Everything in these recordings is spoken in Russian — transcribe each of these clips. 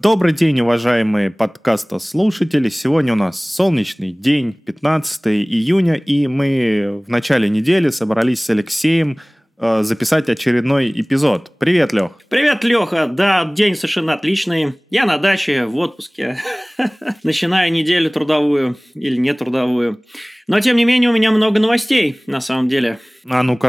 Добрый день, уважаемые подкаста слушатели. Сегодня у нас солнечный день, 15 июня, и мы в начале недели собрались с Алексеем э, записать очередной эпизод. Привет, Лех. Привет, Леха. Да, день совершенно отличный. Я на даче, в отпуске. Начинаю неделю трудовую или не трудовую. Но, тем не менее, у меня много новостей, на самом деле. А ну-ка,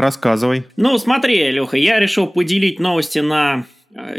рассказывай. Ну, смотри, Леха, я решил поделить новости на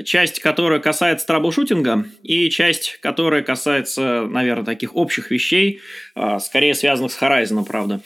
часть, которая касается траблшутинга, и часть, которая касается, наверное, таких общих вещей, э, скорее связанных с Horizon, правда.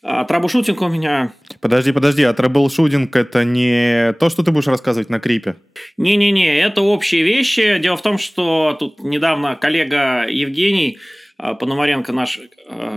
А troubleshooting у меня... Подожди, подожди, а troubleshooting это не то, что ты будешь рассказывать на крипе? Не-не-не, это общие вещи. Дело в том, что тут недавно коллега Евгений а, Пономаренко, наш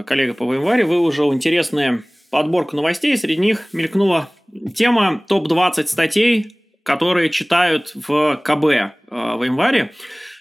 коллега по январе, выложил интересные подборку новостей. Среди них мелькнула тема топ-20 статей, которые читают в КБ в январе.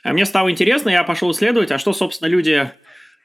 Мне стало интересно, я пошел исследовать, а что, собственно, люди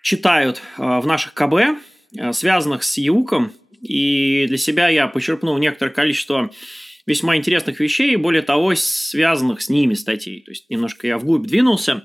читают в наших КБ, Э, связанных с ЮКом, и для себя я почерпнул некоторое количество весьма интересных вещей, более того, связанных с ними статей. То есть немножко я вглубь двинулся.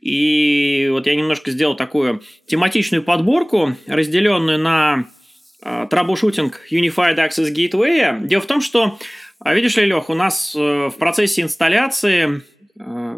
И вот я немножко сделал такую тематичную подборку, разделенную на э, troubleshooting Unified Access Gateway. Дело в том, что, а видишь ли, Лех, у нас э, в процессе инсталляции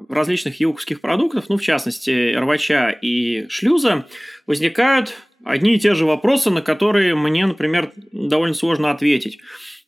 различных EUC овских продуктов, ну, в частности, рвача и шлюза, возникают одни и те же вопросы, на которые мне, например, довольно сложно ответить.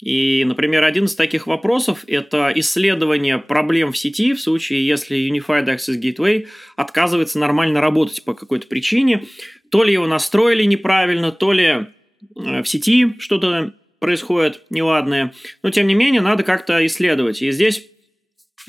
И, например, один из таких вопросов – это исследование проблем в сети в случае, если Unified Access Gateway отказывается нормально работать по какой-то причине. То ли его настроили неправильно, то ли э, в сети что-то происходит неладное. Но, тем не менее, надо как-то исследовать. И здесь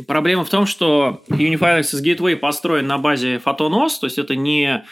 проблема в том, что Unified Access Gateway построен на базе PhotonOS, то есть это не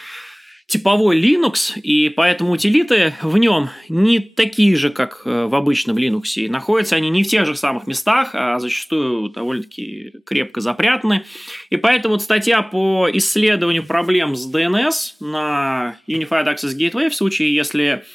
типовой Linux, и поэтому утилиты в нем не такие же, как э, в обычном Linux. И находятся они не в тех же самых местах, а зачастую довольно-таки крепко запрятаны. И поэтому вот статья по исследованию проблем с DNS на Unified Access Gateway в случае, если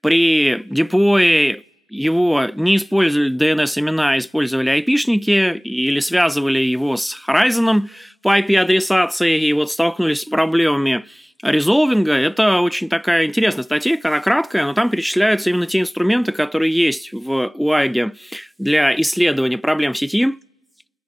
при деплое его не использовали DNS-имена, а использовали IP-шники или связывали его с Horizon по IP-адресации и вот столкнулись с проблемами резолвинга. Это очень такая интересная статейка, она краткая, но там перечисляются именно те инструменты, которые есть в УАГе для исследования проблем в сети,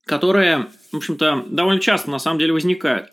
которые, в общем-то, довольно часто на самом деле возникают.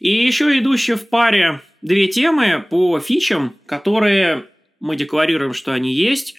И еще идущие в паре две темы по фичам, которые мы декларируем, что они есть,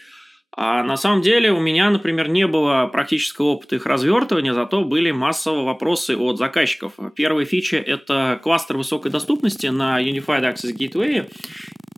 а на самом деле у меня, например, не было практического опыта их развертывания, зато были массовые вопросы от заказчиков. Первая фича – это кластер высокой доступности на Unified Access Gateway.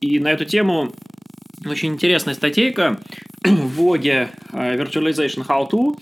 И на эту тему очень интересная статейка в блоге э, Virtualization How To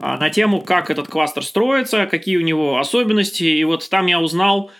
а, на тему, как этот кластер строится, какие у него особенности. И вот там я узнал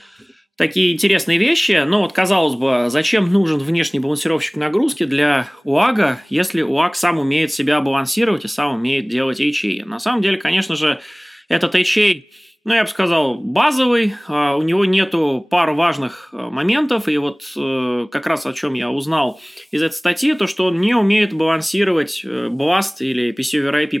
такие интересные вещи. Но вот, казалось бы, зачем нужен внешний балансировщик нагрузки для УАГа, если УАГ сам умеет себя балансировать и сам умеет делать HA? На самом деле, конечно же, этот HA, ну, я бы сказал, базовый, а, у него нету пару важных а, моментов, и вот э, как раз о чем я узнал из этой статьи, то, что он не умеет балансировать э, BLAST или PC over IP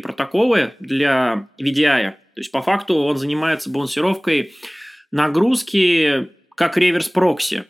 протоколы для VDI. То есть, по факту, он занимается балансировкой нагрузки как реверс-прокси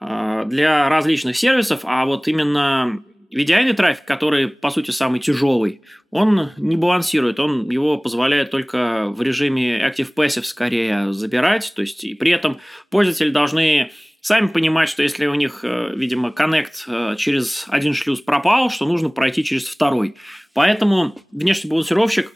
а, для различных сервисов, а вот именно VDI трафик, который, по сути, самый тяжелый, он не балансирует, он его позволяет только в режиме Active Passive скорее забирать, то есть и при этом пользователи должны сами понимать, что если у них, э, видимо, коннект э, через один шлюз пропал, что нужно пройти через второй. Поэтому внешний балансировщик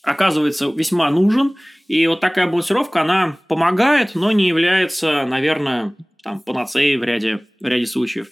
оказывается весьма нужен, и вот такая балансировка, она помогает, но не является, наверное, там, панацеей в ряде, в ряде случаев.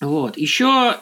Вот. Еще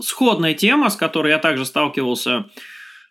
сходная тема, с которой я также сталкивался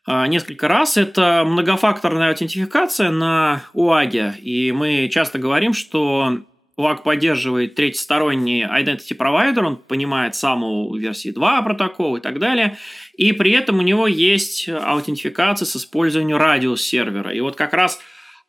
а, несколько раз, это многофакторная аутентификация на УАГе. И мы часто говорим, что УАГ поддерживает третьесторонний identity provider, он понимает саму версии 2 протокола и так далее, и при этом у него есть аутентификация с использованием радиус сервера. И вот как раз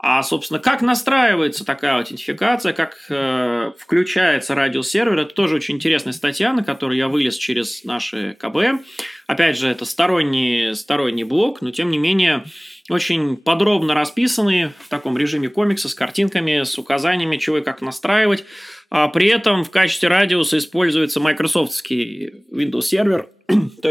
А, собственно, как настраивается такая аутентификация, как э, включается радиосервер, это тоже очень интересная статья, на которую я вылез через наши КБ. Опять же, это сторонний, сторонний блок, но тем не менее очень подробно расписаны в таком режиме комикса с картинками, с указаниями, чего и как настраивать. А при этом в качестве радиуса используется майкрософтский Windows сервер, то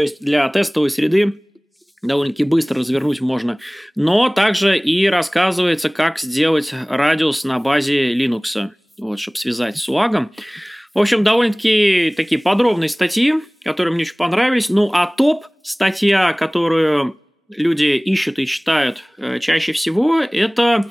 есть для тестовой среды довольно-таки быстро развернуть можно. Но также и рассказывается, как сделать радиус на базе Linux, вот, чтобы связать с UAG. В общем, довольно-таки такие подробные статьи, которые мне очень понравились. Ну, а топ статья, которую люди ищут и читают э, чаще всего, это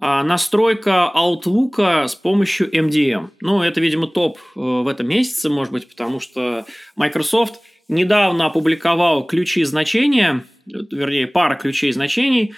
э, настройка Outlook с помощью MDM. Ну, это, видимо, топ э, в этом месяце, может быть, потому что Microsoft – недавно опубликовал ключи значения, вернее, пара ключей значений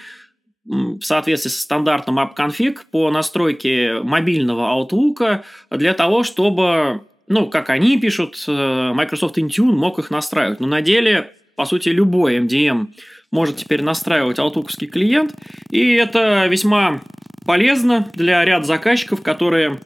в соответствии со стандартом AppConfig по настройке мобильного Outlook для того, чтобы, ну, как они пишут, э, Microsoft Intune мог их настраивать. Но на деле, по сути, любой MDM может теперь настраивать Outlook клиент, и это весьма полезно для ряда заказчиков, которые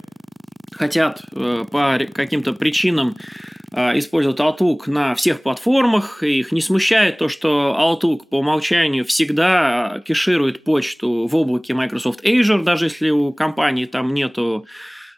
хотят э, по каким-то причинам э, используют Outlook на всех платформах, и их не смущает то, что Outlook по умолчанию всегда кеширует почту в облаке Microsoft Azure, даже если у компании там нету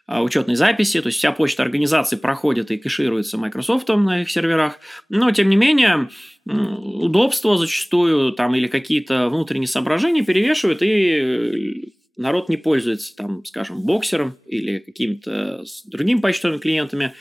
учетной записи, то есть вся почта организации проходит и кэшируется Microsoft на их серверах. Но, тем не менее, удобство зачастую там или какие-то внутренние соображения перевешивают, и народ не пользуется, там, скажем, боксером или какими-то другими почтовыми клиентами.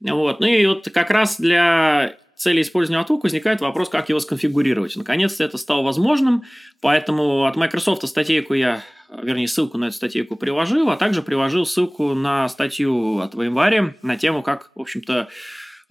Вот. Ну и вот как раз для цели использования Outlook возникает вопрос, как его сконфигурировать. Наконец-то это стало возможным, поэтому от Microsoft статейку я, вернее, ссылку на эту статейку приложил, а также приложил ссылку на статью от VMware на тему, как, в общем-то,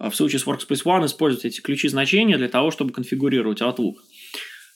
в случае с Workspace ONE использовать эти ключи значения для того, чтобы конфигурировать Outlook.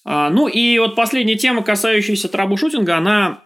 А, ну и вот последняя тема, касающаяся трабл-шутинга, она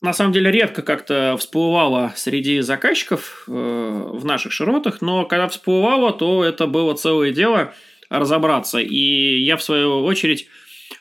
на самом деле редко как-то всплывало среди заказчиков э, в наших широтах, но когда всплывало, то это было целое дело разобраться. И я, в свою очередь,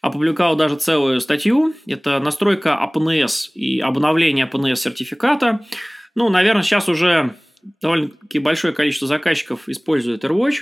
опубликовал даже целую статью. Это настройка APNS и обновление APNS сертификата. Ну, наверное, сейчас уже довольно-таки большое количество заказчиков использует AirWatch.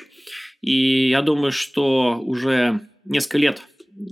И я думаю, что уже несколько лет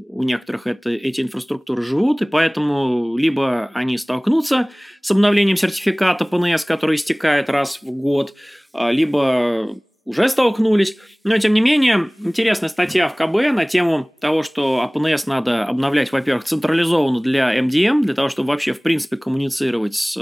у некоторых это, эти инфраструктуры живут, и поэтому либо они столкнутся с обновлением сертификата PNS, который истекает раз в год, а, либо уже столкнулись. Но, тем не менее, интересная статья в КБ на тему того, что APNS надо обновлять, во-первых, централизованно для MDM, для того, чтобы вообще, в принципе, коммуницировать с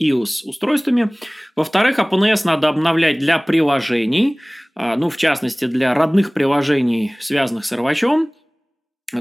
iOS устройствами. Во-вторых, APNS надо обновлять для приложений, а, ну, в частности, для родных приложений, связанных с рвачом,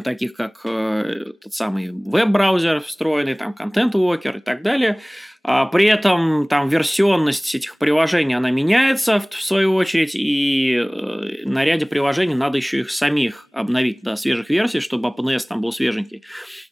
таких как э, тот самый веб-браузер встроенный, там контент-вокер и так далее. А при этом там версионность этих приложений, она меняется в, в свою очередь, и э, на ряде приложений надо еще их самих обновить до свежих версий, чтобы APNS там был свеженький.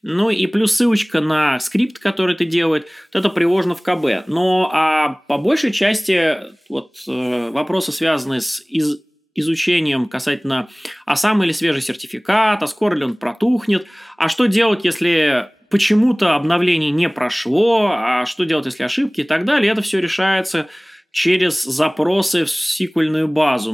Ну и плюс ссылочка на скрипт, который это делает, вот это приложено в КБ. Но а по большей части вот э, вопросы, связанные с из изучением касательно, а самый ли свежий сертификат, а скоро ли он протухнет, а что делать, если почему-то обновление не прошло, а что делать, если ошибки и так далее. Это все решается через запросы в сиквельную базу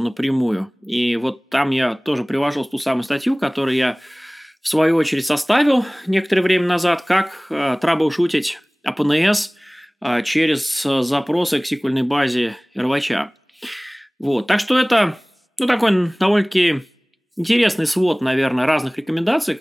напрямую. И вот там я тоже привожу ту самую статью, которую я в свою очередь составил некоторое время назад, как э, траблшутить APNS э, через запросы к сиквельной базе рвача. Вот. Так что это ну, такой довольно-таки интересный свод, наверное, разных рекомендаций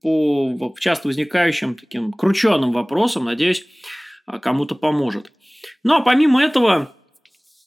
по часто возникающим таким крученным вопросам. Надеюсь, а, кому-то поможет. Ну, а помимо этого,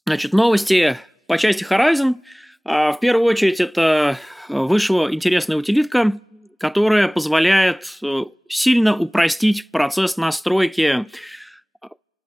значит, новости по части Horizon. А, в первую очередь, это вышла интересная утилитка, которая позволяет э, сильно упростить процесс настройки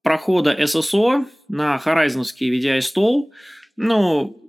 прохода SSO на Horizon VDI стол. Ну,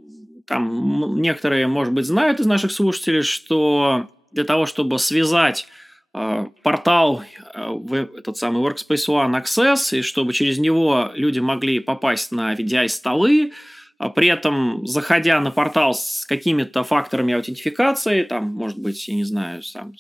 там некоторые, может быть, знают из наших слушателей, что для того, чтобы связать э, портал э, в этот самый Workspace ONE Access, и чтобы через него люди могли попасть на VDI-столы, а при этом, заходя на портал с какими-то факторами аутентификации, там, может быть, я не знаю, сам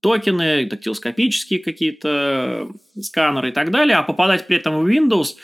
токены, дактилоскопические какие-то сканеры и так далее, а попадать при этом в Windows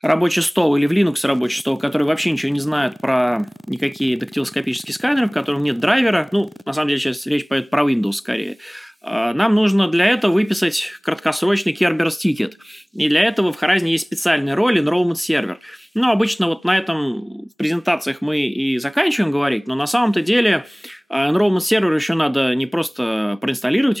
рабочий стол или в Linux рабочий стол, которые вообще ничего не знают про никакие дактилоскопические сканеры, в котором нет драйвера, ну, на самом деле сейчас речь пойдет про Windows скорее, а, нам нужно для этого выписать краткосрочный Kerberos тикет. И для этого в Horizon есть специальный роль enrollment сервер. Ну, обычно вот на этом в презентациях мы и заканчиваем говорить, но на самом-то деле а, enrollment сервер еще надо не просто проинсталлировать,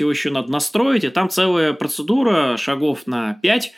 его еще надо настроить, и там целая процедура шагов на 5,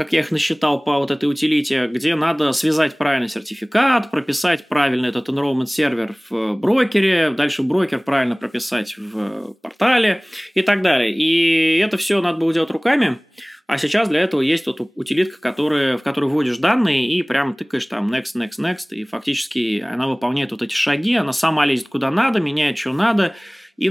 как я их насчитал по вот этой утилите, где надо связать правильный сертификат, прописать правильно этот enrollment сервер в брокере, дальше брокер правильно прописать в портале и так далее. И это все надо было делать руками. А сейчас для этого есть вот утилитка, которая, в которую вводишь данные и прям тыкаешь там next, next, next, и фактически она выполняет вот эти шаги, она сама лезет куда надо, меняет, что надо, и,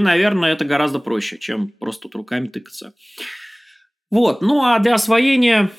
наверное, это гораздо проще, чем просто тут руками тыкаться. Вот, ну а для освоения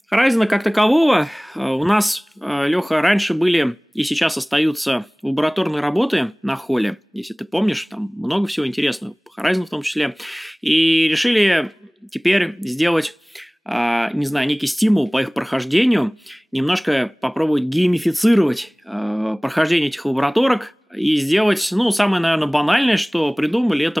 Horizon как такового э, у нас, э, Леха, раньше были и сейчас остаются лабораторные работы на холле, если ты помнишь, там много всего интересного, по Horizon в том числе, и решили теперь сделать э, не знаю, некий стимул по их прохождению, немножко попробовать геймифицировать прохождение этих лабораторок и сделать, ну, самое, наверное, банальное, что придумали, это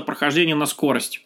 прохождение на скорость.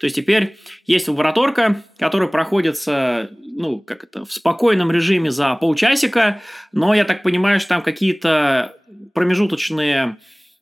То есть теперь есть лабораторка, которая проходится, ну, как это, в спокойном режиме за полчасика, но я так понимаю, что там какие-то промежуточные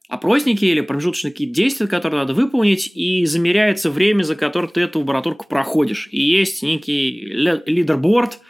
опросники или промежуточные какие-то действия, которые надо выполнить, и замеряется время, за которое ты эту лабораторку проходишь. И есть некий лидерборд,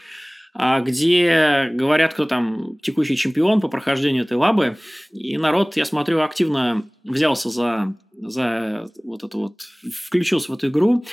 где говорят, кто там текущий чемпион по прохождению этой лабы. И народ, я смотрю, активно взялся за, за вот это вот, включился в эту игру.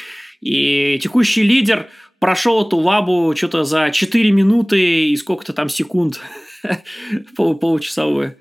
И текущий лидер прошел эту лабу что-то за 4 минуты и сколько-то там секунд пол, получасовое.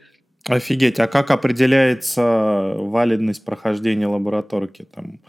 Офигеть, а как определяется валидность прохождения лабораторки? Там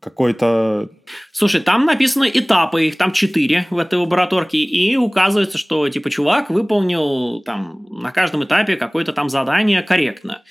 какой-то... Слушай, там написаны этапы, их там четыре в этой лабораторке, и указывается, что, типа, чувак выполнил там на каждом этапе какое-то там задание корректно.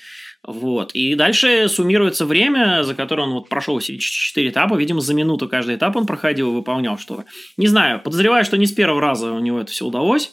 Вот. И дальше суммируется время, за которое он вот прошел все четыре этапа. Видимо, за минуту каждый этап он проходил и выполнял что-то. Не знаю, подозреваю, что не с первого раза у него это все удалось.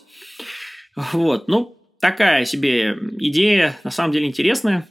Вот. Ну, такая себе идея, на самом деле интересная.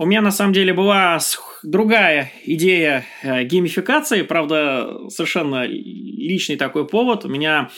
У меня на самом деле была другая идея э, геймификации, правда, совершенно личный такой повод. У меня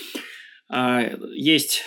э, есть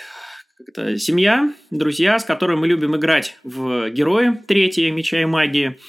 семья, друзья, с которыми мы любим играть в герои третьей меча и магии.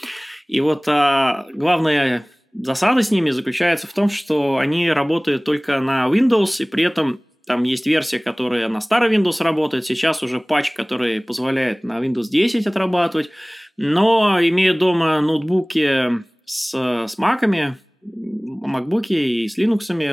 И вот э, главная засада с ними заключается в том, что они работают только на Windows, и при этом там есть версия, которая на старый Windows работает. Сейчас уже патч, который позволяет на Windows 10 отрабатывать. Но имея дома ноутбуки с, с маками, макбуки и с линуксами,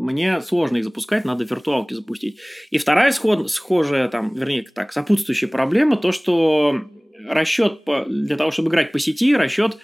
мне сложно их запускать, надо виртуалки запустить. И вторая сход, схожая, там, вернее, так, сопутствующая проблема, то, что расчет по, для того, чтобы играть по сети, расчет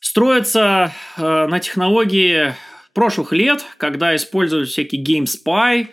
строится э, на технологии прошлых лет, когда используют всякие GameSpy,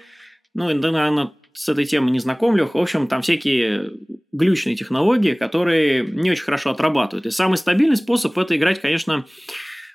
ну, и, наверное, с этой темой не знаком, Лех. В общем, там всякие глючные технологии, которые не очень хорошо отрабатывают. И самый стабильный способ это играть, конечно,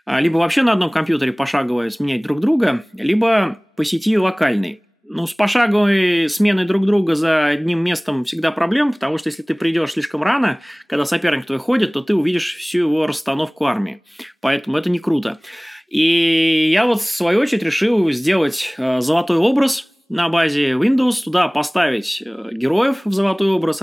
а, либо вообще на одном компьютере пошагово сменять друг друга, либо по сети локальной. Ну, с пошаговой сменой друг друга за одним местом всегда проблем, потому что если ты придешь слишком рано, когда соперник твой ходит, то ты увидишь всю его расстановку армии. Поэтому это не круто. И я вот в свою очередь решил сделать э, золотой образ на базе Windows, туда поставить э, героев в золотой образ,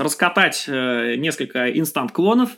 раскатать э, несколько инстант-клонов,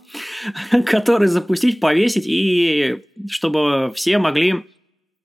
которые запустить, повесить, и чтобы все могли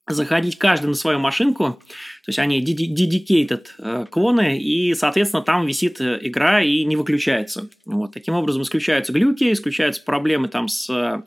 заходить каждый на свою машинку, то есть они dedicated э, клоны, и, соответственно, там висит игра и не выключается. Вот. Таким образом, исключаются глюки, исключаются проблемы там с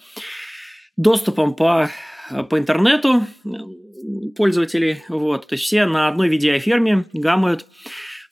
доступом по, по интернету, пользователей. Вот. То есть все на одной видеоферме гамают,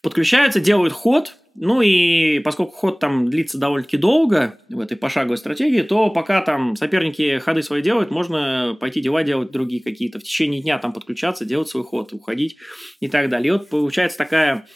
подключаются, делают ход, ну и поскольку ход там длится довольно-таки долго в этой пошаговой стратегии, то пока там соперники ходы свои делают, можно пойти дела делать другие какие-то. В течение дня там подключаться, делать свой ход, уходить и так далее. И вот получается такая,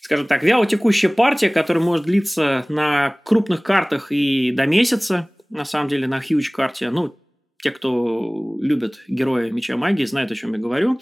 скажем так, вялотекущая партия, которая может длиться на крупных картах и до месяца, на самом деле на huge карте, ну, те, кто любит героя Меча Магии, знают, о чем я говорю,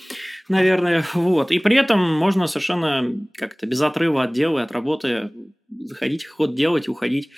наверное. Вот. И при этом можно совершенно как-то без отрыва от дела, от работы заходить, ход делать уходить.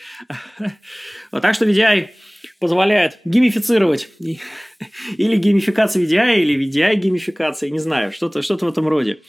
Вот так что VDI позволяет геймифицировать. Или геймификация VDI, или VDI геймификация, не знаю, что-то что в этом роде.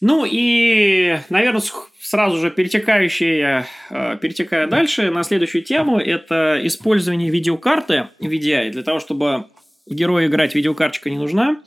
Ну и, наверное, сразу же перетекающая, э, перетекая дальше на следующую тему, это использование видеокарты VDI. Для того, чтобы герою играть, видеокарточка не нужна.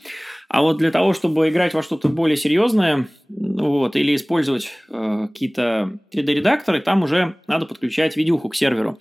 А вот для того, чтобы играть во что-то более серьезное, вот, или использовать э, какие-то 3D-редакторы, там уже надо подключать видюху к серверу.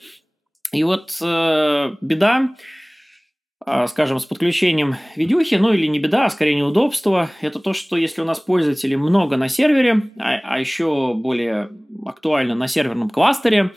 И вот э, беда скажем, с подключением видюхи, ну или не беда, а скорее неудобство, это то, что если у нас пользователей много на сервере, а, а еще более актуально на серверном кластере,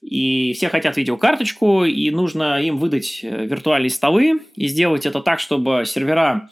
и все хотят видеокарточку, и нужно им выдать э, виртуальные столы, и сделать это так, чтобы сервера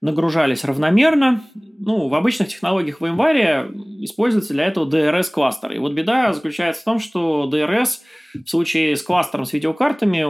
нагружались равномерно. Ну, в обычных технологиях VMware используется для этого DRS-кластер. И вот беда заключается в том, что DRS в случае с кластером с видеокартами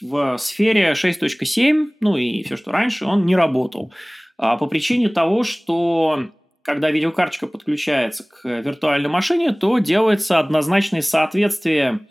в сфере 6.7, ну и все, что раньше, он не работал. А по причине того, что когда видеокарточка подключается к виртуальной машине, то делается однозначное соответствие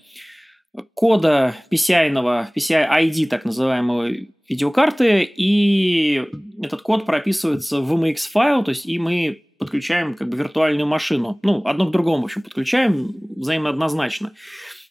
кода PCI-ного, PCI ID, так называемого видеокарты, и этот код прописывается в MX файл, то есть и мы подключаем как бы виртуальную машину. Ну, одно к другому, в общем, подключаем взаимооднозначно.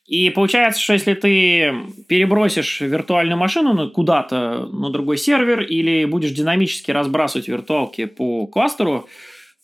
И получается, что если ты перебросишь виртуальную машину куда-то на другой сервер или будешь динамически разбрасывать виртуалки по кластеру,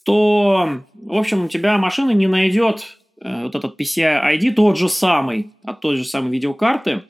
то, в общем, у тебя машина не найдет вот этот PCI ID тот же самый, от той же самой видеокарты.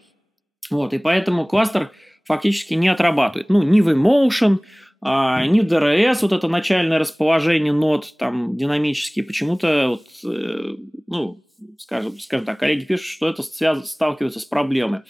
Вот, и поэтому кластер фактически не отрабатывает. Ну, ни в Emotion, а, ни DRS, вот это начальное расположение нот, там, динамические, почему-то, вот, э, ну, скажем, скажем так, коллеги пишут, что это связ... сталкиваются с проблемой.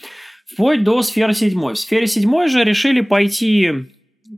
Вплоть до сферы седьмой. В сфере седьмой же решили пойти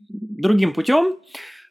другим путем.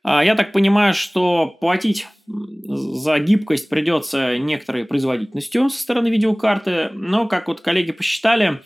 А, я так понимаю, что платить за гибкость придется некоторой производительностью со стороны видеокарты, но, как вот коллеги посчитали,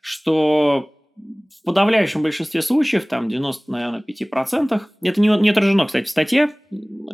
что в подавляющем большинстве случаев, там 90, наверное, 5%, это не, не отражено, кстати, в статье,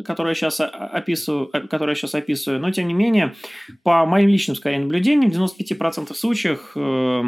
которую я сейчас описываю, которую я сейчас описываю, но тем не менее, по моим личным, скорее, наблюдениям, в 95% случаев э,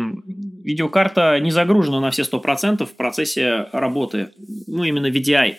видеокарта не загружена на все 100% в процессе работы, ну, именно VDI.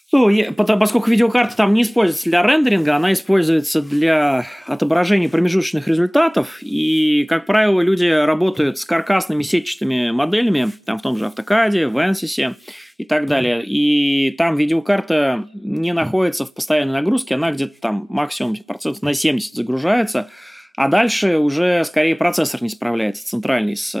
Ну, поскольку видеокарта там не используется для рендеринга, она используется для отображения промежуточных результатов. И, как правило, люди работают с каркасными сетчатыми моделями, там в том же автокаде, в Ansys и так далее. И там видеокарта не находится в постоянной нагрузке, она где-то там максимум процентов на 70 загружается, а дальше уже скорее процессор не справляется, центральный, со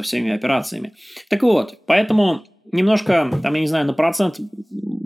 всеми операциями. Так вот, поэтому немножко, там, я не знаю, на процент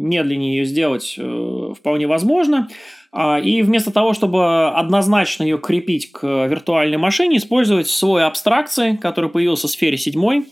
медленнее ее сделать э, вполне возможно. А, и вместо того, чтобы однозначно ее крепить к виртуальной машине, использовать свой абстракции, который появился в сфере 7.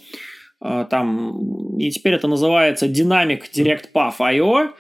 А, там, и теперь это называется Dynamic Direct Path I.O.,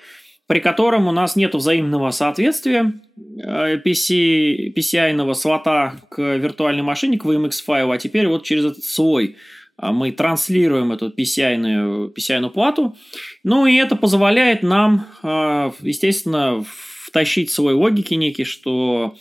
при котором у нас нет взаимного соответствия PC, PCI-ного слота к виртуальной машине, к VMX файлу, а теперь вот через этот свой а мы транслируем эту PCI-ную, PCI плату. Ну и это позволяет нам, а, естественно, втащить свой логики некий, что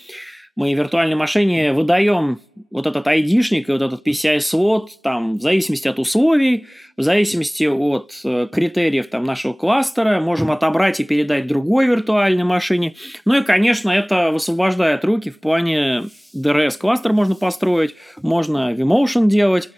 мы в виртуальной машине выдаем вот этот ID-шник и вот этот PCI-слот там, в зависимости от условий, в зависимости от э, критериев там, нашего кластера, можем отобрать и передать другой виртуальной машине. Ну и, конечно, это высвобождает руки в плане DRS-кластер можно построить, можно vMotion делать,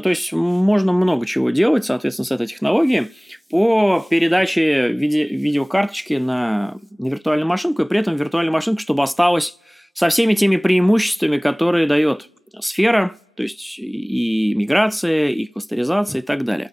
то есть можно много чего делать, соответственно, с этой технологией по передаче виде видеокарточки на, на виртуальную машинку, и при этом виртуальная машинка, чтобы осталась со всеми теми преимуществами, которые дает сфера, то есть и миграция, и кластеризация и так далее.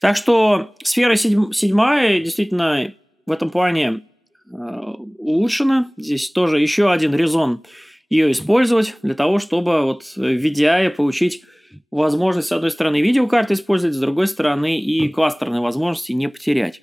Так что сфера седьмая действительно в этом плане э, улучшена. Здесь тоже еще один резон ее использовать для того, чтобы вот в VDI получить возможность, с одной стороны, видеокарты использовать, с другой стороны, и кластерные возможности не потерять.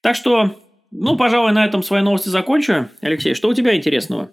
Так что, ну, пожалуй, на этом свои новости закончу. Алексей, что у тебя интересного?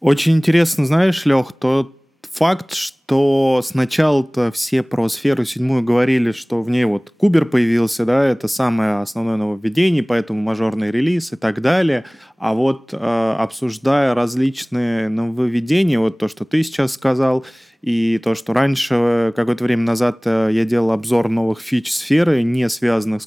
Очень интересно, знаешь, Лех, тот факт, что сначала-то все про сферу седьмую говорили, что в ней вот кубер появился, да, это самое основное нововведение, поэтому мажорный релиз и так далее. А вот э, обсуждая различные нововведения, вот то, что ты сейчас сказал, и то, что раньше, какое-то время назад э, я делал обзор новых фич сферы, не связанных с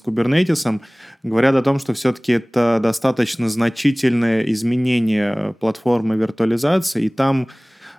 кубернетисом, говорят о том, что все-таки это достаточно значительное изменение платформы виртуализации, и там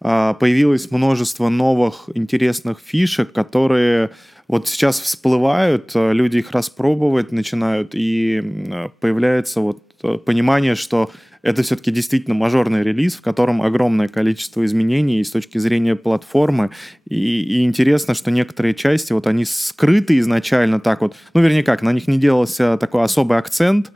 а, появилось множество новых интересных фишек, которые вот сейчас всплывают, э, люди их распробовать начинают, и появляется вот э, понимание, что это все-таки действительно мажорный релиз, в котором огромное количество изменений и с точки зрения платформы. И, и интересно, что некоторые части, вот они скрыты изначально так вот, ну, вернее как, на них не делался такой особый акцент,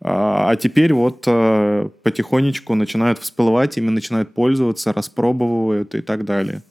а, а теперь вот э, потихонечку начинают всплывать, ими начинают пользоваться, распробовывают и так далее.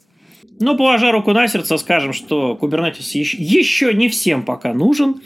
Ну, положа руку на сердце, скажем, что Kubernetes еще не всем пока нужен.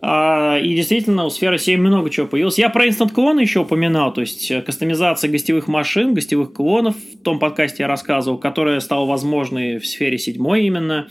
А, и действительно, у сферы 7 много чего появилось. Я про инстант клоны еще упоминал, то есть э, кастомизация гостевых машин, гостевых клонов. В том подкасте я рассказывал, которая стала возможной в сфере 7 именно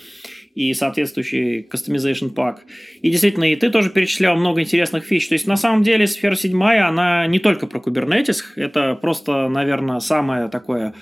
и соответствующий customization пак. И действительно, и ты тоже перечислял много интересных фич. То есть, на самом деле, сфера 7, она не только про Kubernetes, это просто, наверное, самое такое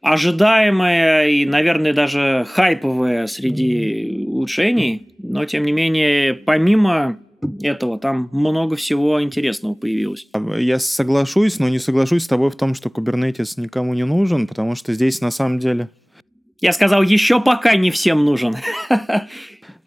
ожидаемое и, наверное, даже хайповое среди улучшений. Но, тем не менее, помимо этого. Там много всего интересного появилось. Я соглашусь, но не соглашусь с тобой в том, что Kubernetes никому не нужен, потому что здесь на самом деле... Я сказал, еще пока не всем нужен.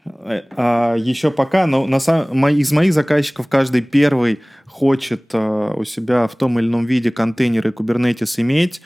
А, еще пока, но на самом, из моих заказчиков каждый первый хочет а, у себя в том или ином виде контейнеры Kubernetes иметь.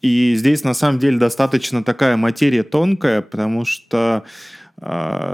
И здесь на самом деле достаточно такая материя тонкая, потому что а,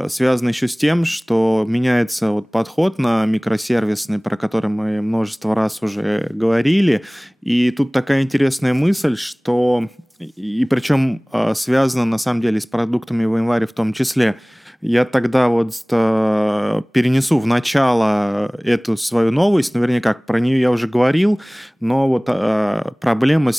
связано еще с тем, что меняется вот подход на микросервисный, про который мы множество раз уже говорили. И тут такая интересная мысль, что и причем а, связано на самом деле с продуктами в январе в том числе – я тогда вот э, перенесу в начало эту свою новость, наверняка как, про нее я уже говорил, но вот э, проблема с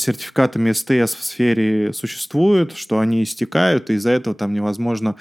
сертификатами СТС в сфере существует, что они истекают, и из-за этого там невозможно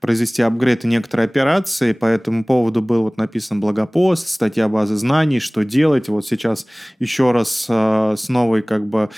произвести апгрейд и некоторые операции, по этому поводу был вот написан блогопост, статья базы знаний, что делать, вот сейчас еще раз с новой как бы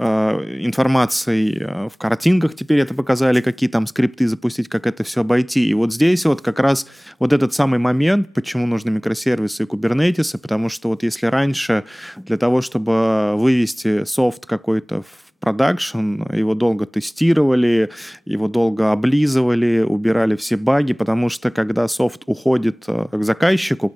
информацией э, в картинках теперь это показали, какие там скрипты запустить, как это все обойти. И вот здесь вот как раз вот этот самый момент, почему нужны микросервисы и кубернетисы, потому что вот если раньше для того, чтобы вывести софт какой-то в продакшн, его долго тестировали, его долго облизывали, убирали все баги, потому что когда софт уходит э, к заказчику,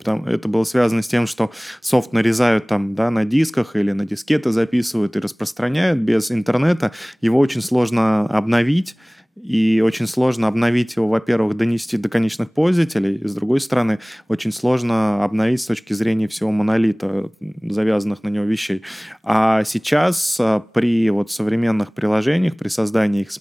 это было связано с тем, что софт нарезают там да, на дисках или на дискеты записывают и распространяют без интернета, его очень сложно обновить, и очень сложно обновить его, во-первых, донести до конечных пользователей, и, с другой стороны, очень сложно обновить с точки зрения всего монолита, завязанных на него вещей. А сейчас а, при вот современных приложениях, при создании их с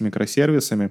микросервисами,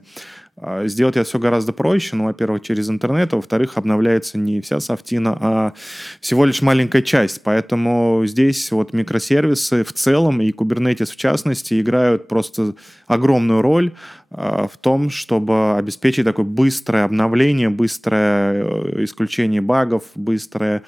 сделать это все гораздо проще. Ну, во-первых, через интернет, а во-вторых, обновляется не вся софтина, а всего лишь маленькая часть. Поэтому здесь вот микросервисы в целом и Kubernetes в частности играют просто огромную роль а, в том, чтобы обеспечить такое быстрое обновление, быстрое э, исключение багов, быстрое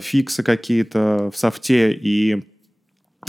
фиксы какие-то в софте и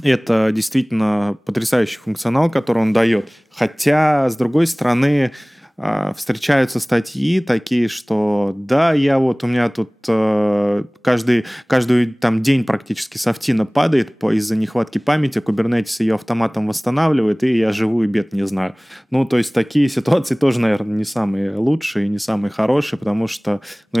это действительно потрясающий функционал, который он дает. Хотя, с другой стороны, а, встречаются статьи такие, что да, я вот у меня тут э, каждый, каждый там день практически софтина падает из-за нехватки памяти, Kubernetes ее автоматом восстанавливает, и я живу и бед не знаю. Ну, то есть такие ситуации тоже, наверное, не самые лучшие, не самые хорошие, потому что, ну,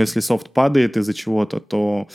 если софт падает из-за чего-то, то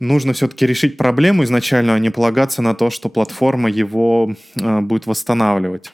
нужно все-таки решить проблему изначально, а не полагаться на то, что платформа его э, будет восстанавливать.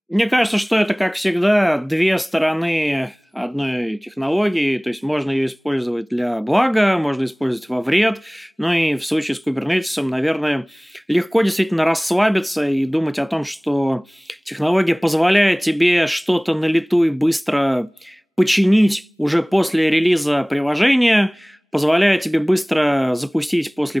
Мне кажется, что это, как всегда, две стороны одной технологии, то есть можно ее использовать для блага, можно использовать во вред, ну и в случае с Kubernetes, наверное, легко действительно расслабиться и думать о том, что технология позволяет тебе что-то на лету и быстро починить уже после релиза приложения, позволяет тебе быстро запустить после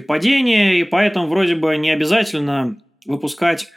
падения, и поэтому вроде бы не обязательно выпускать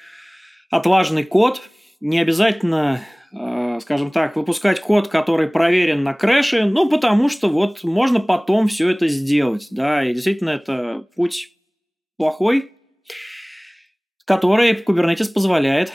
отлаженный код, не обязательно э, скажем так, выпускать код, который проверен на крэше, ну, потому что вот можно потом все это сделать, да, и действительно это путь плохой, который Kubernetes позволяет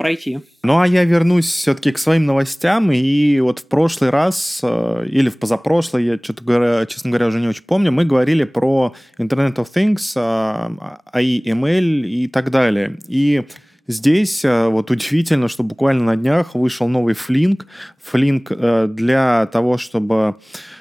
пройти. Ну, а я вернусь все-таки к своим новостям. И вот в прошлый раз, э, или в позапрошлый, я что-то говоря, честно говоря, уже не очень помню, мы говорили про Internet of Things, AI, ML и так далее. И Здесь э, вот удивительно, что буквально на днях вышел новый Flink. Flink э, для того, чтобы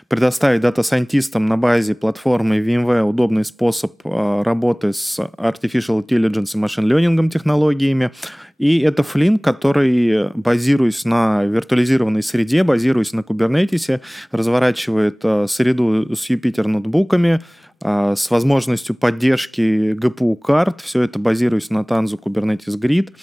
предоставить дата-сайентистам на базе платформы VMware удобный способ э, работы с Artificial Intelligence и Machine Learning технологиями. И это Flink, который, базируясь на виртуализированной среде, базируясь на Kubernetes, разворачивает среду с Jupyter ноутбуками, а, с возможностью поддержки GPU-карт. Все это базируясь на Tanzu Kubernetes Grid,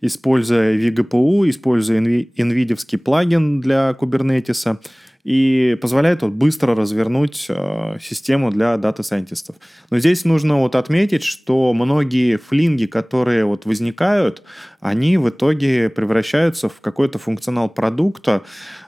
используя vGPU, используя NVIDIA плагин для Kubernetes и позволяет вот быстро развернуть э, систему для дата-сайентистов. Но здесь нужно вот отметить, что многие флинги, которые вот возникают, они в итоге превращаются в какой-то функционал продукта, а,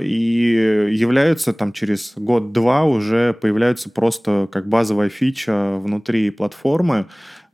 и являются там через год-два уже появляются просто как базовая фича внутри платформы,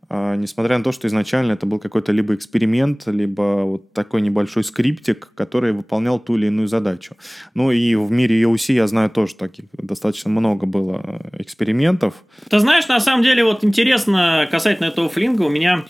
а, несмотря на то, что изначально это был какой-то либо эксперимент, либо вот такой небольшой скриптик, который выполнял ту или иную задачу. Ну и в мире EOC я знаю тоже таких достаточно много было э, экспериментов. Ты знаешь, на самом деле вот интересно касательно этого флинга, у меня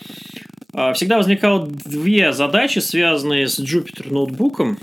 всегда возникало две задачи, связанные с Jupyter ноутбуком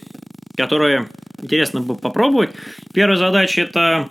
которые интересно бы попробовать. Первая задача это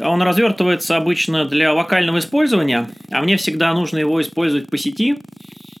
он развертывается обычно для локального использования, а мне всегда нужно его использовать по сети,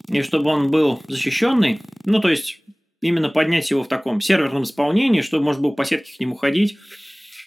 и чтобы он был защищенный. Ну, то есть, именно поднять его в таком серверном исполнении, чтобы можно было по сетке к нему ходить,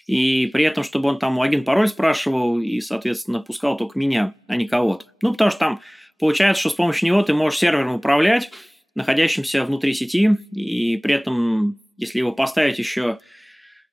и при этом, чтобы он там логин, пароль спрашивал, и, соответственно, пускал только меня, а не кого-то. Ну, потому что там получается, что с помощью него ты можешь сервером управлять, находящимся внутри сети, и при этом если его поставить еще,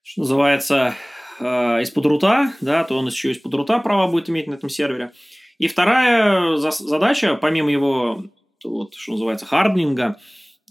что называется, э, из-под рута, да, то он еще из-под рута права будет иметь на этом сервере. И вторая задача, помимо его, вот, что называется, харднинга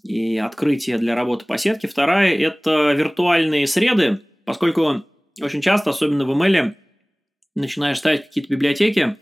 и открытия для работы по сетке, вторая – это виртуальные среды, поскольку очень часто, особенно в ML, начинаешь ставить какие-то библиотеки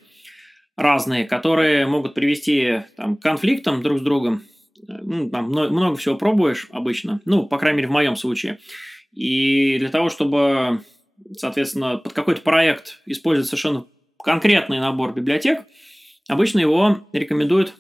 разные, которые могут привести там, к конфликтам друг с другом, ну, там много всего пробуешь обычно, ну, по крайней мере, в моем случае. И для того, чтобы, соответственно, под какой-то проект использовать совершенно конкретный набор библиотек, обычно его рекомендуют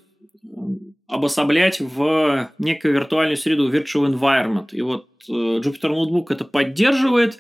обособлять в некую виртуальную среду, virtual environment. И вот э, Jupyter Notebook это поддерживает,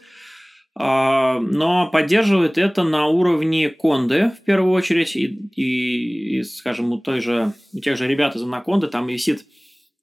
но поддерживает это на уровне конды в первую очередь, и, и, и скажем, у, той же, у тех же ребят из Анаконды там висит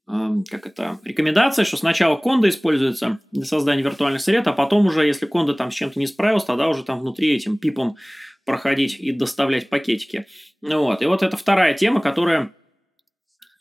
как это, рекомендация, что сначала конда используется для создания виртуальных сред, а потом уже, если конда там с чем-то не справился, тогда уже там внутри этим пипом проходить и доставлять пакетики. Ну вот, и вот это вторая тема, которая,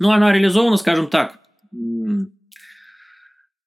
ну, она реализована, скажем так,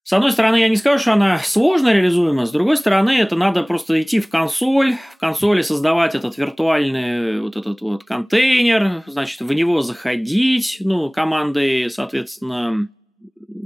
с одной стороны, я не скажу, что она сложно реализуема, с другой стороны, это надо просто идти в консоль, в консоли создавать этот виртуальный вот этот вот контейнер, значит, в него заходить, ну, командой, соответственно,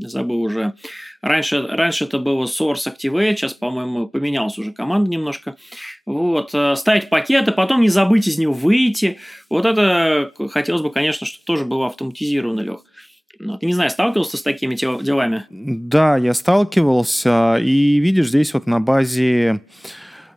забыл уже. Раньше, раньше это было Source Activate, сейчас, по-моему, поменялась уже команда немножко. Вот, э, ставить пакеты, потом не забыть из него выйти. Вот это хотелось бы, конечно, чтобы тоже было автоматизировано, Лех. Ну, ты не знаю, сталкивался с такими делами? Да, я сталкивался. И видишь, здесь вот на базе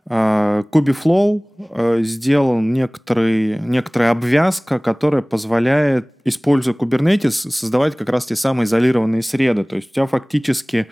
Uh, Kubeflow uh, сделал некоторый, некоторая обвязка, которая позволяет, используя Kubernetes, создавать как раз те самые изолированные среды. То есть у тебя фактически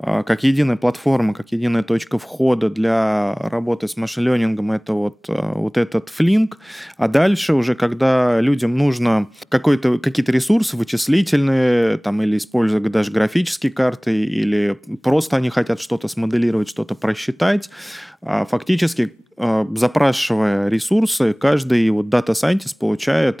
как единая платформа, как единая точка входа для работы с машин-лернингом, это вот, а, вот этот флинк. А дальше уже, когда людям нужно какой-то, какие-то ресурсы вычислительные, там, или используя даже графические карты, или просто они хотят что-то смоделировать, что-то просчитать, а, фактически запрашивая ресурсы, каждый вот дата scientist получает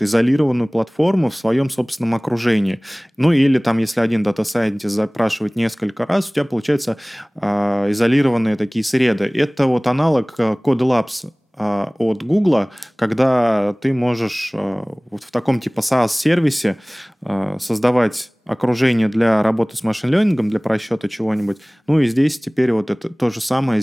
изолированную платформу в своем собственном окружении. Ну или там, если один дата scientist запрашивает несколько раз, у тебя получается изолированные такие среды. Это вот аналог Code Labs а, от Google, когда ты можешь а, вот в таком типа SaaS-сервисе а, создавать окружение для работы с машин-лернингом, для просчета чего-нибудь. Ну и здесь теперь вот это то же самое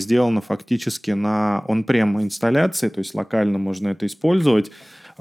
сделано фактически на on-prem инсталляции, то есть локально можно это использовать.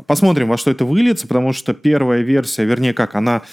Посмотрим, во что это выльется, потому что первая версия, вернее как, она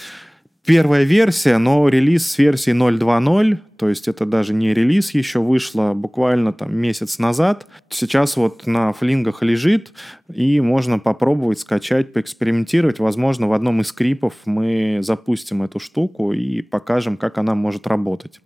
первая версия, но релиз с версии 0.2.0, то есть это даже не релиз еще, вышла буквально там месяц назад. Сейчас вот на флингах лежит, и можно попробовать скачать, поэкспериментировать. Возможно, в одном из скрипов мы запустим эту штуку и покажем, как она может работать.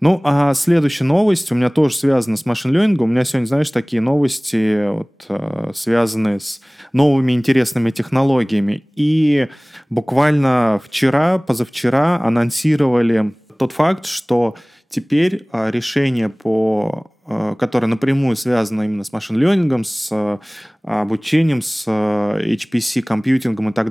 Ну, а следующая новость у меня тоже связана с машин learning. У меня сегодня, знаешь, такие новости, вот, э, связанные с новыми интересными технологиями. И буквально вчера, позавчера анонсировали тот факт, что теперь а, решение по которая напрямую связана именно с машин-лернингом, с э, обучением, с э, HPC компьютингом и так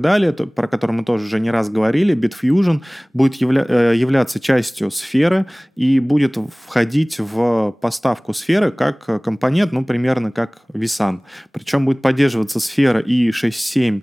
далее, про который мы тоже уже не раз говорили, Bitfusion будет явля- являться частью сферы и будет входить в поставку сферы как компонент, ну, примерно как VSAN. Причем будет поддерживаться сфера и 6.7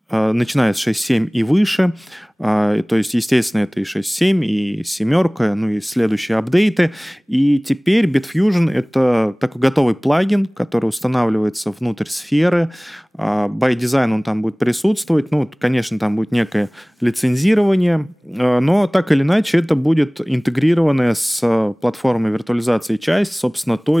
начиная с 6.7 и выше, то есть, естественно, это и 6.7, и семерка, ну и следующие апдейты. И теперь Bitfusion — это такой готовый плагин, который устанавливается внутрь сферы. А, by design он там будет присутствовать. Ну, конечно, там будет некое лицензирование, а, но так или иначе это будет интегрированная с платформой виртуализации часть, собственно, то,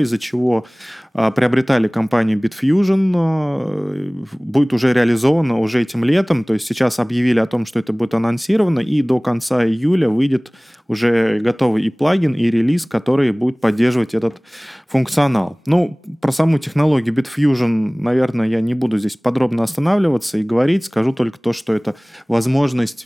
из-за чего приобретали компанию Bitfusion, будет уже реализовано уже этим летом. То есть сейчас объявили о том, что это будет анонсировано и до конца июля выйдет уже готовый и плагин, и релиз, который будет поддерживать этот функционал. Ну, про саму технологию Bitfusion, наверное, я не буду здесь подробно останавливаться и говорить, скажу только то, что это возможность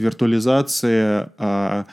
виртуализации э,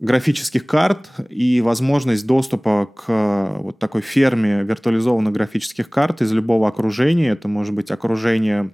графических карт и возможность доступа к вот такой ферме виртуализованных графических карт из любого окружения. Это может быть окружение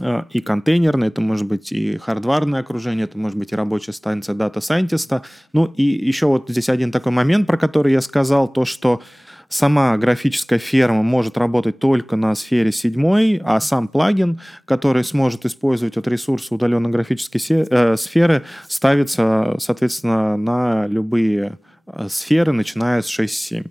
Э, и контейнерное, это может быть и хардварное окружение, это может быть и рабочая станция дата-сайентиста. Ну и еще вот здесь один такой момент, про который я сказал, то, что сама графическая ферма может работать только на сфере 7, а сам плагин, который сможет использовать вот ресурсы удаленной графической э, сферы, ставится, соответственно, на любые э, сферы, начиная с 6.7.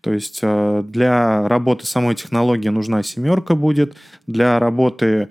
То есть э, для работы самой технологии нужна семерка будет, для работы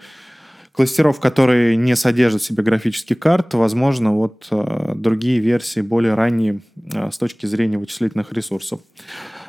кластеров, которые не содержат в себе графических карт, возможно, вот другие версии, более ранние с точки зрения вычислительных ресурсов.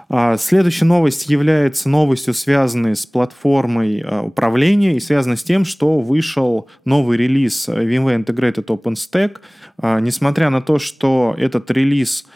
А, следующая новость является новостью, связанной с платформой э, управления и связана с тем, что вышел новый релиз VMware Integrated OpenStack. А, несмотря на то, что этот релиз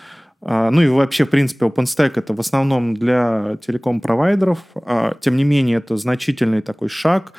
а, ну и вообще, в принципе, OpenStack это в основном для телеком-провайдеров. А, тем не менее, это значительный такой шаг.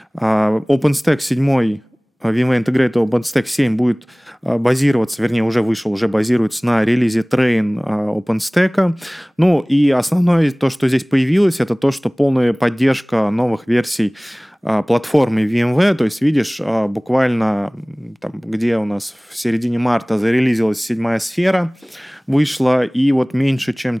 А, OpenStack 7 VMware Integrated OpenStack 7 будет базироваться, вернее, уже вышел, уже базируется на релизе Train OpenStack. Ну и основное то, что здесь появилось, это то, что полная поддержка новых версий платформы VMware, то есть видишь, буквально там, где у нас в середине марта зарелизилась седьмая сфера, вышла, и вот меньше, чем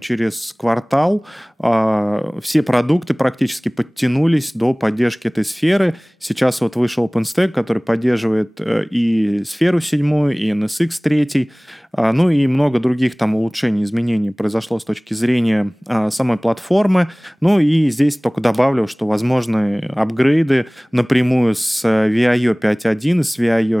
через квартал э, все продукты практически подтянулись до поддержки этой сферы. Сейчас вот вышел OpenStack, который поддерживает э, и сферу седьмую, и NSX 3, э, ну и много других там улучшений, изменений произошло с точки зрения э, самой платформы. Ну и здесь только добавлю, что возможны апгрейды напрямую с VIO 5.1 и с VIO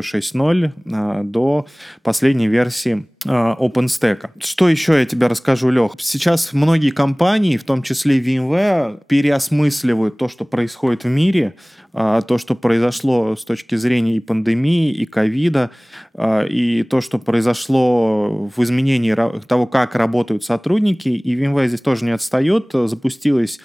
6.0 э, до последней версии Э, OpenStack. Что еще я тебе расскажу, Лех? Сейчас многие компании, в том числе VMware, переосмысливают то, что происходит в мире, а, то, что произошло с точки зрения и пандемии, и ковида, а, и то, что произошло в изменении того, как работают сотрудники. И VMware здесь тоже не отстает. Запустилась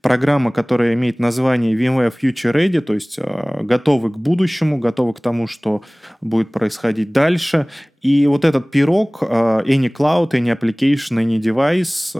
программа, которая имеет название VMware Future Ready, то есть а, готовы к будущему, готовы к тому, что будет происходить дальше. И вот этот пирог, any cloud, any application, any device,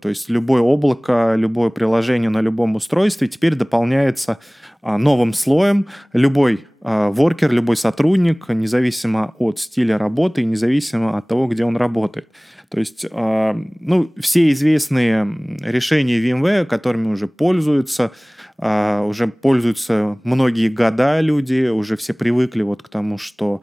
то есть любое облако, любое приложение на любом устройстве теперь дополняется новым слоем. Любой воркер, любой сотрудник, независимо от стиля работы и независимо от того, где он работает. То есть, ну, все известные решения VMware, которыми уже пользуются, уже пользуются многие года люди, уже все привыкли вот к тому, что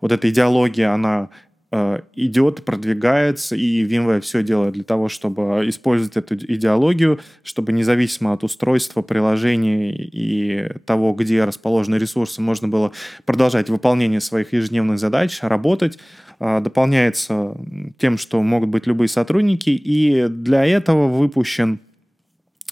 вот эта идеология, она идет, продвигается, и VMware все делает для того, чтобы использовать эту идеологию, чтобы независимо от устройства, приложений и того, где расположены ресурсы, можно было продолжать выполнение своих ежедневных задач, работать. Э, дополняется тем, что могут быть любые сотрудники, и для этого выпущен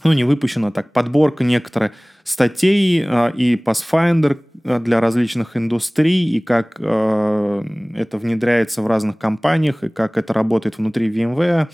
ну, не выпущена так, подборка некоторых статей э, и Pathfinder э, для различных индустрий, и как э, это внедряется в разных компаниях, и как это работает внутри VMware,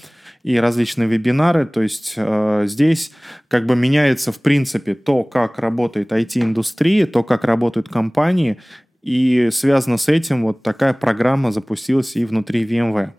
и различные вебинары. То есть э, здесь как бы меняется, в принципе, то, как работает IT-индустрия, то, как работают компании, и связано с этим вот такая программа запустилась и внутри VMware.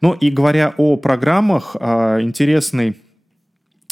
Ну и говоря о программах, интересный а,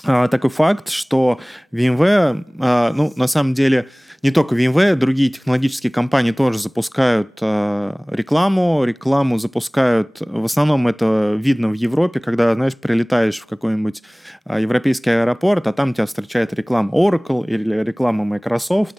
такой факт, что VMware, а, ну, на самом деле, не только VMware, другие технологические компании тоже запускают э, рекламу. Рекламу запускают, в основном это видно в Европе, когда, знаешь, прилетаешь в какой-нибудь э, европейский аэропорт, а там тебя встречает реклама Oracle или реклама Microsoft.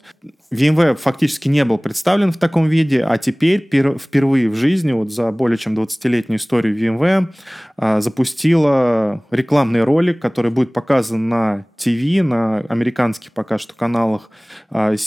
VMware фактически не был представлен в таком виде, а теперь пер, впервые в жизни, вот за более чем 20-летнюю историю VMware, э, запустила рекламный ролик, который будет показан на ТВ, на американских пока что каналах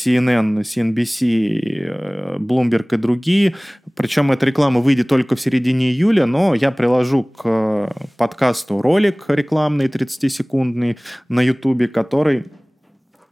CNN, CNBC, э, Bloomberg и другие. Причем эта реклама выйдет только в середине июля, но я приложу к э, подкасту ролик рекламный 30-секундный на YouTube, который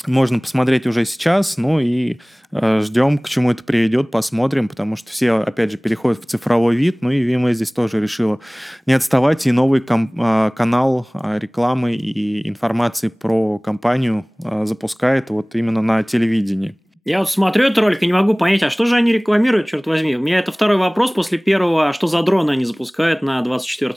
можно посмотреть уже сейчас, ну и э, ждем, к чему это приведет, посмотрим, потому что все, опять же, переходят в цифровой вид, ну и VMware здесь тоже решила не отставать, и новый э, канал э, рекламы и информации про компанию э, запускает вот именно на телевидении. Я вот смотрю этот ролик и не могу понять, а что же они рекламируют, черт возьми. У меня это второй вопрос после первого, а что за дроны они запускают на 24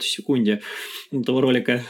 секунде этого ролика?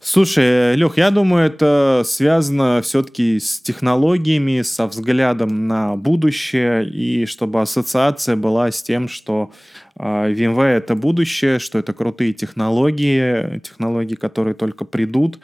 Слушай, Лех, я думаю, это связано все-таки с технологиями, со взглядом на будущее, и чтобы ассоциация была с тем, что VMware — это будущее, что это крутые технологии, технологии, которые только придут,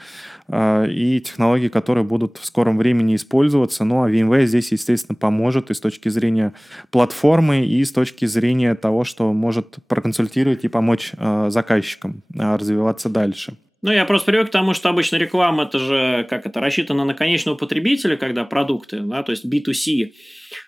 а, и технологии, которые будут в скором времени использоваться. Ну, а VMware здесь, естественно, поможет и с точки зрения платформы, и с точки зрения того, что может проконсультировать и помочь а, заказчикам развиваться дальше. Ну, я просто привык к тому, что обычно реклама это же как это рассчитано на конечного потребителя, когда продукты, да, то есть B2C.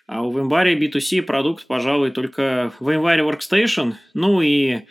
А у VMware B2C продукт, пожалуй, только VMware Workstation. Ну и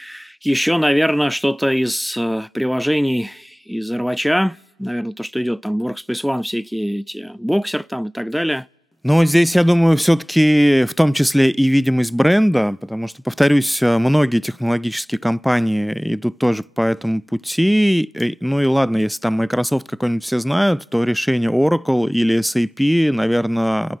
еще, наверное, что-то из э, приложений из рвача. Наверное, то, что идет там Workspace ONE, всякие эти боксер там и так далее. Но здесь, я думаю, все-таки в том числе и видимость бренда, потому что, повторюсь, многие технологические компании идут тоже по этому пути. Ну и ладно, если там Microsoft какой-нибудь все знают, то решение Oracle или SAP, наверное,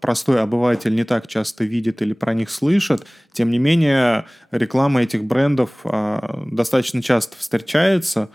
простой обыватель не так часто видит или про них слышит. Тем не менее, реклама этих брендов а, достаточно часто встречается.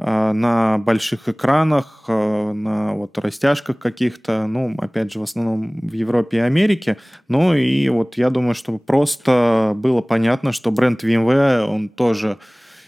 А, на больших экранах, а, на вот растяжках каких-то, ну, опять же, в основном в Европе и Америке. Ну, и вот я думаю, чтобы просто было понятно, что бренд VMware, он тоже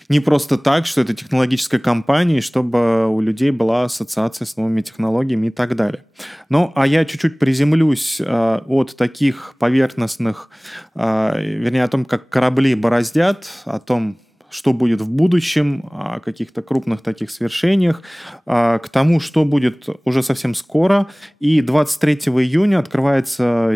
не просто так, что это технологическая компания, чтобы у людей была ассоциация с новыми технологиями и так далее. Ну, а я чуть-чуть приземлюсь э, от таких поверхностных, э, вернее, о том, как корабли бороздят, о том, что будет в будущем, о каких-то крупных таких свершениях, а, к тому, что будет уже совсем скоро. И 23 июня открывается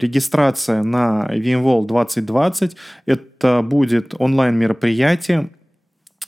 регистрация на VMworld 2020. Это будет онлайн-мероприятие.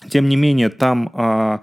Тем не менее, там а,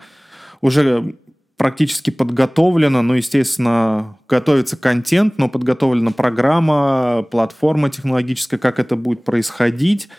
уже практически подготовлено, ну, естественно, готовится контент, но подготовлена программа, платформа технологическая, как это будет происходить.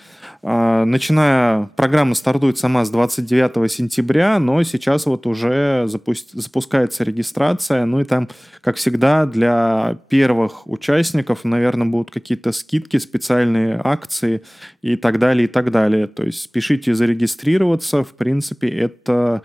А, начиная, программа стартует сама с 29 сентября, но сейчас вот уже запусть, запускается регистрация. Ну и там, как всегда, для первых участников, наверное, будут какие-то скидки, специальные акции и так далее, и так далее. То есть спешите зарегистрироваться. В принципе, это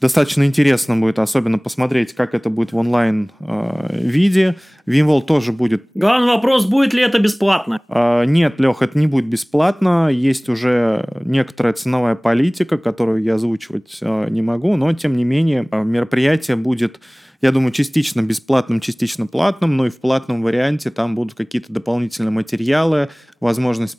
достаточно интересно будет, особенно посмотреть, как это будет в онлайн э, виде. VMwall тоже будет. Главный вопрос, будет ли это бесплатно? Э, нет, Лех, это не будет бесплатно. Есть уже некоторая ценовая политика, которую я озвучивать э, не могу, но тем не менее э, мероприятие будет я думаю, частично бесплатным, частично платным, но и в платном варианте там будут какие-то дополнительные материалы, возможность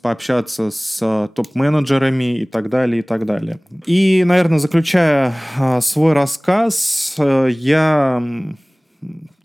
пообщаться с э, топ-менеджерами и так далее, и так далее. И, наверное, заключая э, свой рассказ, э, я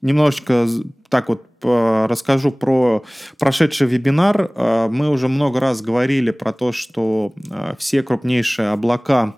немножечко так вот расскажу про прошедший вебинар. Мы уже много раз говорили про то, что все крупнейшие облака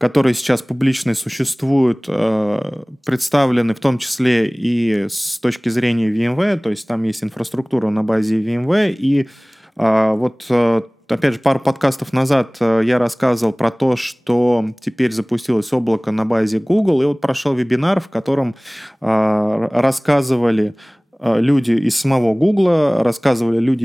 которые сейчас публично существуют, э, представлены в том числе и с точки зрения VMware, то есть там есть инфраструктура на базе VMware, и э, вот э, опять же, пару подкастов назад я рассказывал про то, что теперь запустилось облако на базе Google, и вот прошел вебинар, в котором рассказывали люди из самого Google, рассказывали люди,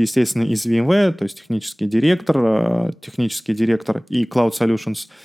естественно, из VMware, то есть технический директор, технический директор и Cloud Solutions –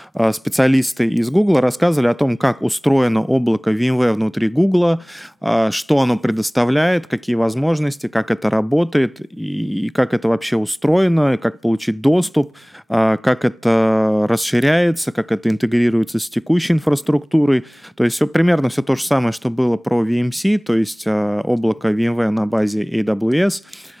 специалисты из Google рассказывали о том, как устроено облако VMware внутри Google, а, что оно предоставляет, какие возможности, как это работает и как это вообще устроено, как получить доступ, а, как это расширяется, как это интегрируется с текущей инфраструктурой. То есть все, примерно все то же самое, что было про VMC, то есть облако VMware на базе AWS – а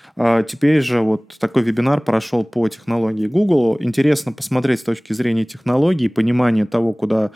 теперь же вот такой вебинар прошел по технологии Google. Интересно посмотреть с точки зрения технологий, понимания того, куда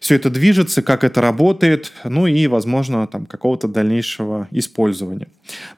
все это движется, как это работает, ну и, возможно, там какого-то дальнейшего использования.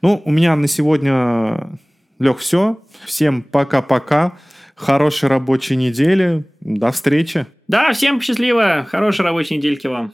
Ну, у меня на сегодня, Лех, все. Всем пока-пока. Хорошей рабочей недели. До встречи. Да, всем счастливо. Хорошей рабочей недельки вам.